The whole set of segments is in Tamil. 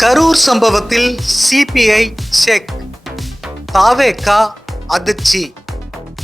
கரூர் சம்பவத்தில் சிபிஐ செக். தாவேகா அதிர்ச்சி.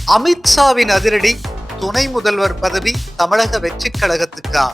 அமித்ஷாவின் அதிரடி துணை முதல்வர் பதவி தமிழக வெற்றிக் கழகத்துக்கா?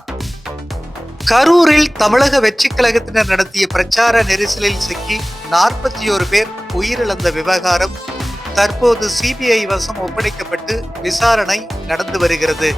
கரூரில் தமிழக வெற்றிக் கழகத்தினர் நடத்திய பிரச்சார நெரிசலில் சிக்கி நாற்பத்தி ஓரு பேர் உயிரிழந்த விவகாரம் தற்போது சிபிஐ வசம் ஒப்படைக்கப்பட்டு விசாரணை நடந்து வருகிறது.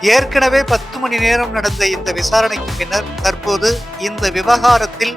ஏற்கனவே பத்து மணி நேரம் நடந்த இந்த விசாரணைக்கு பின்னர் தற்போது இந்த விவகாரத்தில்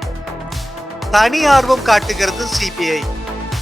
தனி ஆர்வம் காட்டுகிறது சிபிஐ.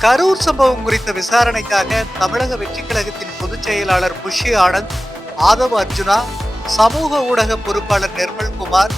கரூர் சம்பவம் குறித்த விசாரணைக்காக தமிழக வெற்றிக் கழகத்தின் பொதுச் செயலாளர் புஷி ஆனந்த் ஆதவ் அர்ஜுனா சமூக ஊடக பொறுப்பாளர் நிர்மல்குமார்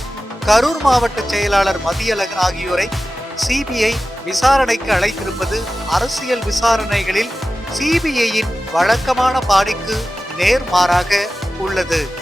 கரூர் மாவட்ட செயலாளர் மதியழகன் ஆகியோரை சிபிஐ விசாரணைக்கு அழைத்திருப்பது அரசியல் விசாரணைகளில் சிபிஐயின் வழக்கமான பாணிக்கு நேர்மாறாக உள்ளது.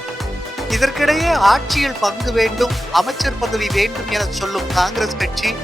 இதற்கிடையே ஆட்சியில் பங்கு வேண்டும் அமைச்சர் பதவி வேண்டும் என சொல்லும் காங்கிரஸ் கட்சி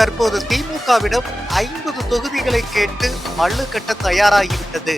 தற்போது திமுகவிடம் ஐம்பது தொகுதிகளை கேட்டு மல்லு கட்ட தயாராகிவிட்டது.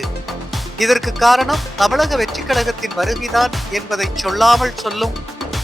இதற்கு காரணம் தமிழக வெற்றிக் கழகத்தின் வருகைதான் என்பதை சொல்லாமல் சொல்லும்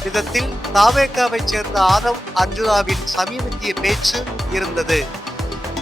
விதத்தில் தாவேக்காவை சேர்ந்த ஆதவ் அர்ஜுனாவின் சமீபத்திய பேச்சு இருந்தது.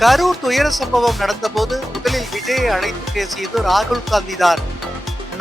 கரூர் துயர சம்பவம் நடந்தபோது முதலில் விஜயை அழைத்து பேசியது ராகுல் காந்தி தான்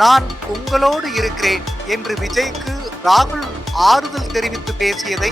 நான் உங்களோடு இருக்கிறேன் என்று விஜய்க்கு ராகுல் ஆறுதல் தெரிவித்து பேசியதை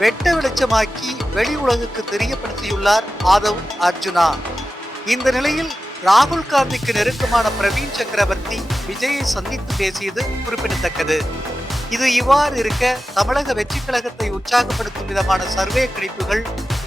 வெட்ட வெளிச்சமாக்கி வெளி உலகுக்கு தெரியப்படுத்தியுள்ளார் ஆதவ் அர்ஜுனா. இந்த நிலையில் ராகுல் காந்திக்கு நெருக்கமான பிரவீன் சக்கரவர்த்தி விஜயை சந்தித்து பேசியது குறிப்பிடத்தக்கது. இது இவ்வாறு இருக்க தமிழக வெற்றி கழகத்தை உற்சாகப்படுத்தும் விதமான சர்வே கணிப்புகள்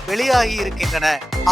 வெளியாகி இருக்கின்றன.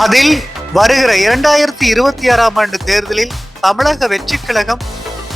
அதில் வருகிற இரண்டாயிரத்தி இருபத்தி ஆறாம் ஆண்டு தேர்தலில் தமிழக வெற்றி கழகம்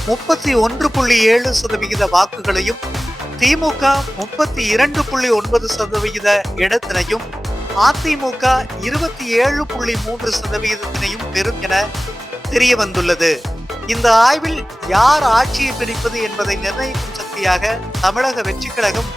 முப்பத்தி ஒன்று புள்ளி ஏழு சதவிகித வாக்குகளையும் திமுக முப்பத்தி இரண்டு புள்ளி ஒன்பது சதவிகித இடத்தினையும் அதிமுக இருபத்தி ஏழு புள்ளி மூன்று சதவிகிதத்தினையும் பெறும் என தெரிய வந்துள்ளது இந்த ஆய்வில் யார் ஆட்சியை பிடிப்பது என்பதை நிர்ணயிக்கும் சக்தியாக தமிழக வெற்றிக் கழகம்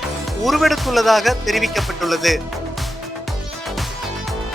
உருவெடுத்துள்ளதாக தெரிவிக்கப்பட்டுள்ளது.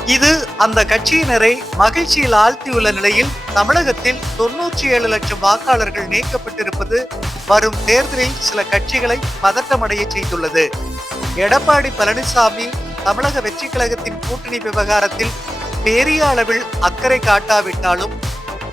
இது அந்த கட்சியினரை மகிழ்ச்சியில் ஆழ்த்தியுள்ள நிலையில் தமிழகத்தில் தொன்னூற்றி ஏழு லட்சம் வாக்காளர்கள் நீக்கப்பட்டிருப்பது வரும் தேர்தலில் சில கட்சிகளை பதட்டமடைய செய்துள்ளது. எடப்பாடி பழனிசாமி தமிழக வெற்றி கழகத்தின் கூட்டணி விவகாரத்தில் பெரிய அளவில் அக்கறை காட்டாவிட்டாலும்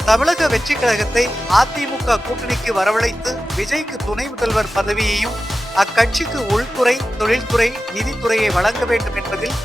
தமிழக வெற்றி கழகத்தை அதிமுக கூட்டணிக்கு வரவழைத்து விஜய்க்கு துணை முதல்வர் பதவியையும் அக்கட்சிக்கு உள்துறை தொழில்துறை நிதித்துறையை வழங்க வேண்டும் என்பதில்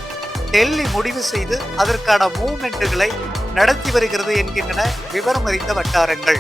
டெல்லி முடிவு செய்து அதற்கான மூவ்மெண்ட்டுகளை நடத்தி வருகிறது என்கின்றன விவரம் அறிந்த வட்டாரங்கள்.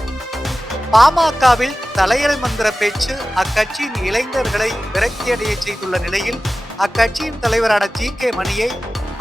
பாமகவில் தலையறை மந்திர பேச்சு அக்கட்சியின் இளைஞர்களை விரக்தியடைய செய்துள்ள நிலையில் அக்கட்சியின் தலைவரான ஜி கே மணியை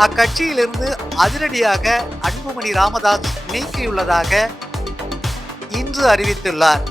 அக்கட்சியிலிருந்து அதிரடியாக அன்புமணி ராமதாஸ் நீக்கியுள்ளதாக இன்று அறிவித்துள்ளார்.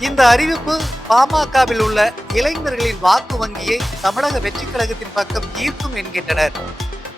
இந்த அறிவிப்பு பாமகவில் உள்ள இளைஞர்களின் வாக்கு வங்கியை தமிழக வெற்றி கழகத்தின் பக்கம் ஈர்க்கும் என்கின்றனர்.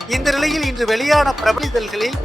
இந்த நிலையில் இன்று வெளியான பிரபலிதழ்களில்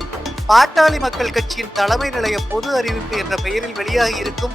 பாட்டாளி மக்கள் கட்சியின் தலைமை நிலைய பொது அறிவிப்பு என்ற பெயரில் வெளியாகி இருக்கும்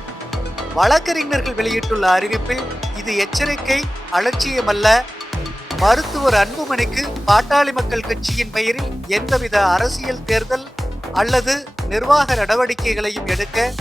வழக்கறிஞர்கள் வெளியிட்டுள்ள அறிவிப்பில் இது எச்சரிக்கை அலட்சியமல்ல. மருத்துவர் அன்புமணிக்கு பாட்டாளி மக்கள் கட்சியின் பெயரில் எந்தவித அரசியல் தேர்தல் அல்லது நிர்வாக நடவடிக்கைகளையும் எடுக்க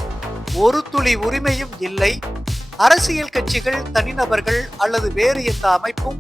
ஒரு துளி உரிமையும் இல்லை. அரசியல் கட்சிகள் தனிநபர்கள் அல்லது வேறு எந்த அமைப்பும்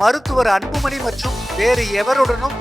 மருத்துவர் அன்புமணி மற்றும் வேறு எவருடனும்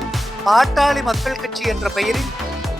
பாட்டாளி மக்கள் கட்சி என்ற பெயரில்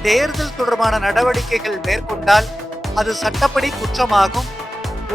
தேர்தல் தொடர்பான நடவடிக்கைகள் மேற்கொண்டால் அது சட்டப்படி குற்றமாகும்.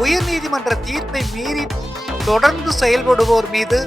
உயர்நீதிமன்ற தீர்ப்பை மீறி தொடர்ந்து செயல்படுவோர் மீது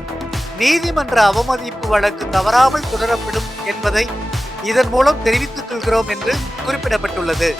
நீதிமன்ற அவமதிப்பு வழக்கு தவறாமல் தொடரப்படும் என்பதை இதன் மூலம் தெரிவித்துக் கொள்கிறோம் என்று குறிப்பிடப்பட்டுள்ளது.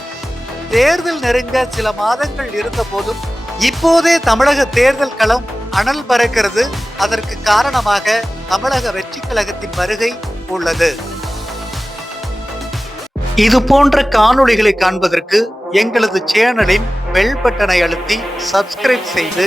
தேர்தல் நெருங்க சில மாதங்கள் இருந்த போதும் இப்போதே தமிழக தேர்தல் களம் அனல் பறக்கிறது. அதற்கு காரணமாக தமிழக வெற்றி கழகத்தின் வருகை உள்ளது. இது போன்ற காணொளிகளை காண்பதற்கு எங்களது சேனலின் பெல் பட்டனை அழுத்தி சப்ஸ்கிரைப் செய்து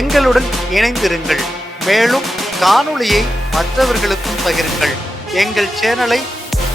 எங்களுடன் இணைந்திருங்கள். மேலும் காணொளியை மற்றவர்களுக்கும் பகிருங்கள். எங்கள் சேனலை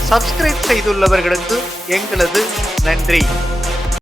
சப்ஸ்கிரைப் செய்துள்ளவர்களுக்கு எங்களது நன்றி.